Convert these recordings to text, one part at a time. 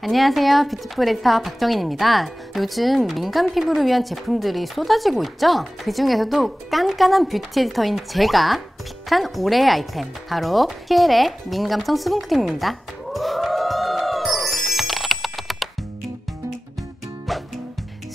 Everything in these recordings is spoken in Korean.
안녕하세요. 뷰티쁠 에디터 박정인입니다. 요즘 민감 피부를 위한 제품들이 쏟아지고 있죠? 그 중에서도 깐깐한 뷰티 에디터인 제가 pick한 올해의 아이템 바로 키엘의 민감성 수분크림입니다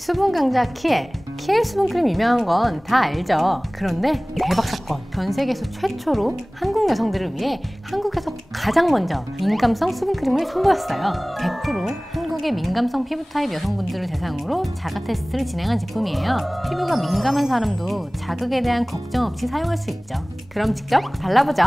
수분 강자 키엘 키엘 수분크림 유명한 건 다 알죠? 그런데 대박 사건. 전 세계에서 최초로 한국 여성들을 위해 한국에서 가장 먼저 민감성 수분크림을 선보였어요. 100% 한국의 민감성 피부 타입 여성분들을 대상으로 자가 테스트를 진행한 제품이에요. 피부가 민감한 사람도 자극에 대한 걱정 없이 사용할 수 있죠. 그럼 직접 발라보죠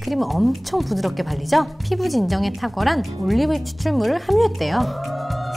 크림은 엄청 부드럽게 발리죠? 피부 진정에 탁월한 올리브 추출물을 함유했대요.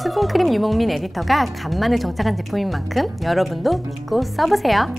수분크림 유목민 에디터가 간만에 정착한 제품인 만큼 여러분도 믿고 써보세요.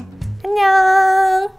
안녕!